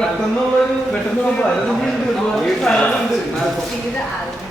പെട്ടെന്നുള്ളൊരു പെട്ടെന്ന് പോകുമ്പോ അതൊന്നും ചെയ്തിട്ട് See the album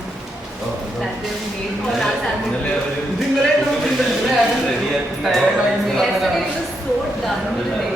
that they made for us album ഇന്നലെ അവർ ഇത് ഇന്നലെ നമുക്ക് റെഡിയാക്കി yesterday it was so done today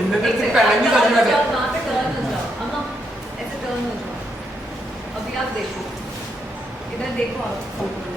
ഇന്നത്തെ इधर देखो आप। फ़ोटो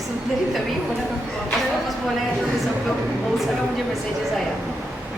सुंदरी तभी होना अपने वापस बोले तो सब लोग बहुत सारा मुझे मैसेजेस आया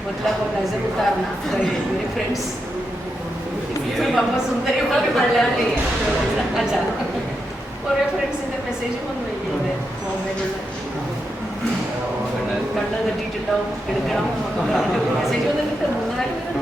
मतलब वो नजर उतारना मेरे फ्रेंड्स वापस सुंदरी बोल के मलयाली अच्छा കുറേ ഫ്രണ്ട്സിന്റെ മെസ്സേജ് വന്നു എനിക്ക് മൊബൈലിൽ കണ്ണ് കെട്ടിയിട്ടുണ്ടാവും എടുക്കണം മെസ്സേജ് വന്നിട്ടുണ്ട് മൂന്നാല് പേര്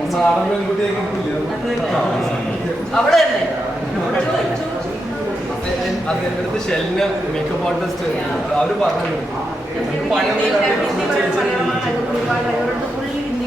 നാടൻ എൻ്റെ അടുത്ത് ഷെല്ലിന് മേക്കപ്പ് ആർട്ടിസ്റ്റ് അവര് പറഞ്ഞു ഹിന്ദി ഹിന്ദി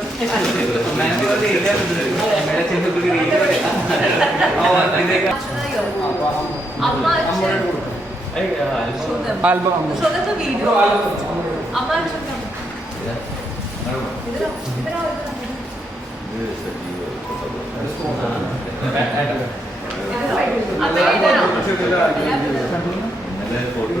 ഇന്നലെ ഫോട്ടോ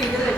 ഇന്നലെ